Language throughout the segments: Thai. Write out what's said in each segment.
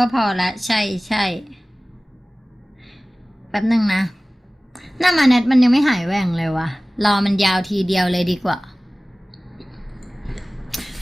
ก็พอละใช่ใช่แป๊บหนึ่งนะหน้ามาเน็ตมันยังไม่หายแหว่งเลยวะรอมันยาวทีเดียวเลยดีกว่า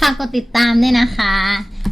ฝากกดติดตามด้วยนะคะ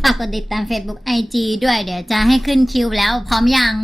ฝากกดติดตาม Facebook IG ด้วยเดี๋ยวจะให้ขึ้นคิวแล้ว พร้อมยัง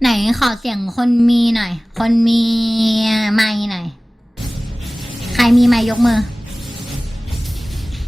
ไหนขอเสียงคนมีหน่อย คนมีไม้หน่อย ใครมีไม้ยกมือ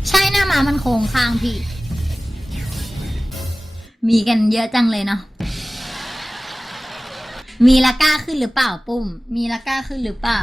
ใช่หน้ามามันโค้งข้างพี่ มีกันเยอะจังเลยเนาะ มีล้วกล้าขึ้นหรือเปล่าปุ้ม มีล้วกล้าขึ้นหรือเปล่า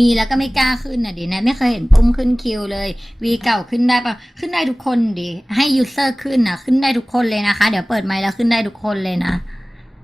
มีแล้วก็ไม่กล้าขึ้นน่ะดิแนทไม่เคยเห็นปุ้มขึ้นคิวเลย วีเก่าขึ้นได้ปะขึ้นได้ทุกคนดิ ให้ยูเซอร์ขึ้นนะขึ้นได้ทุกคนเลยนะคะ เดี๋ยวเปิดไมค์แล้วขึ้นได้ทุกคนเลยนะ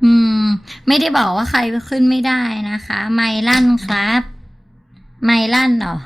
อืม ไม่ได้บอกว่าใครขึ้นไม่ได้นะคะ ไมค์ลั่นครับ ไมค์ลั่นเหรอ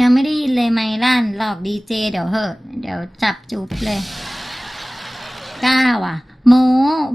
ยังไม่ได้ยินเลยไมค์ลั่นหลอกดีเจเดี๋ยวเหอะ เดี๋ยวจับจุ๊บเลยาว่ะโม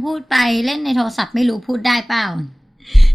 พูดไปเล่นในโทรศัพท์ไม่รู้พูดได้เปล่า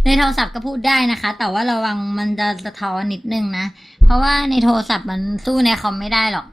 ในโทรศัพท์ก็พูดได้นะคะ แต่ว่าระวังมันจะสะท้อนนิดนึงนะ เพราะว่าในโทรศัพท์มันสู้ในคอมไม่ได้หรอก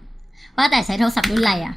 ว่าแต่ใช้โทรศัพท์รุ่นอะไรอะ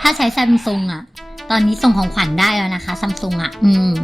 ถ้าใช้ซัมซุงอะตอนนี้ส่งของขวัญได้แล้วนะคะซัมซุงอะอืม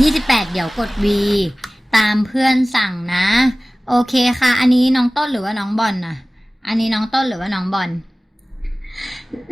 ยี่สิบแปดเดี๋ยวกด V ตามเพื่อนสั่งนะ โอเคค่ะ อันนี้น้องต้นหรือว่าน้องบอลนะอันนี้น้องต้นหรือว่าน้องบอล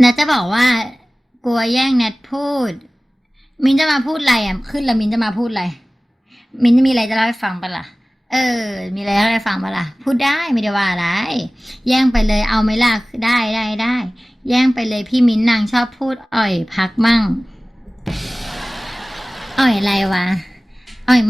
นทจะบอกว่ากลัวแย่งแนทพูด มินจะมาพูดอะไรอะ ขึ้นแล้วมินจะมาพูดอะไร มินจะมีอะไรจะเล่าให้ฟังปะล่ะ เออ มีอะไรเล่าให้ฟังปะล่ะ พูดได้ไม่ได้ว่าอะไร แย่งไปเลยเอาไหม่ล่ะ ได้ได้ได้ แย่งไปเลยพี่มินนางชอบพูดอ่อยพักมั่ง อ่อยอะไรวะ